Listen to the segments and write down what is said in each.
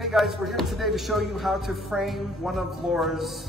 Hey guys, we're here today to show you how to frame one of Laura's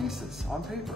pieces on paper.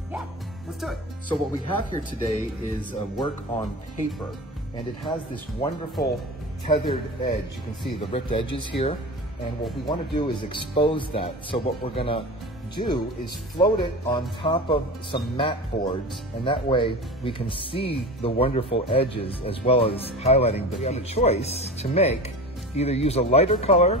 Yeah. Let's do it. So what we have here today is a work on paper and it has this wonderful tethered edge. You can see the ripped edges here. And what we want to do is expose that. So what we're gonna do is float it on top of some mat boards and that way we can see the wonderful edges as well as highlighting the We have a choice to make, either use a lighter color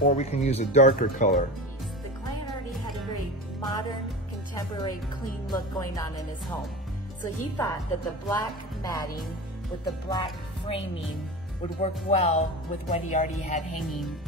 or we can use a darker color. The client already had a very modern, contemporary, clean look going on in his home. So he thought that the black matting with the black framing would work well with what he already had hanging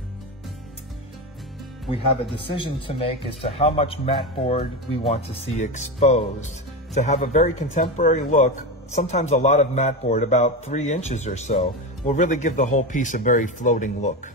we have a decision to make as to how much mat board we want to see exposed. To have a very contemporary look, sometimes a lot of mat board, about three inches or so, will really give the whole piece a very floating look.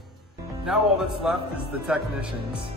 Now all that's left is the technicians,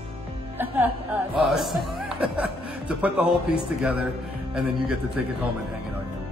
us, to put the whole piece together, and then you get to take it home and hang it.